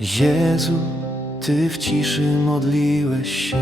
Jezu, Ty w ciszy modliłeś się.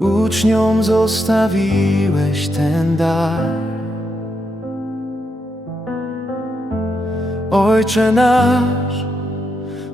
Uczniom zostawiłeś ten dar. Ojcze nasz,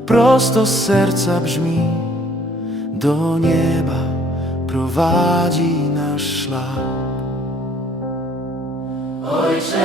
prosto z serca brzmi, do nieba prowadzi nasz szlak. Ojcze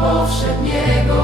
powszedniego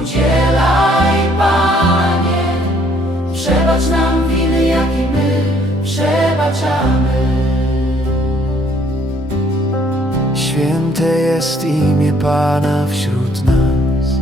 udzielaj, Panie, przebacz nam winy, jak i my przebaczamy. Święte jest imię Pana wśród nas.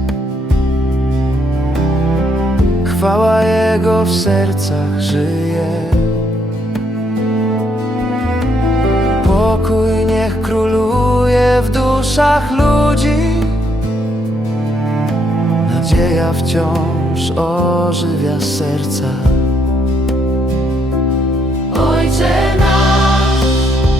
Chwała Jego w sercach żyje. Pokój niech króluje w duszach ludzi. Wciąż ożywia serca.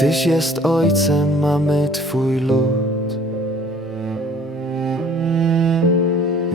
Tyś jest ojcem, mamy twój lud.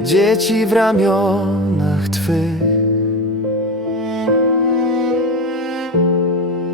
Dzieci w ramionach twych.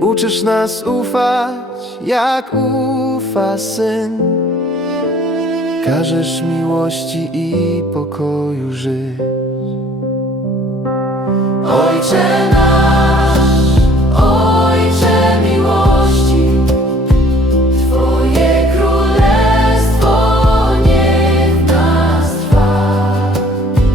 Uczysz nas ufać, jak ufa syn. Każesz miłości i pokoju żyć. Ojcze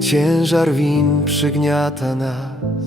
ciężar win przygniata nas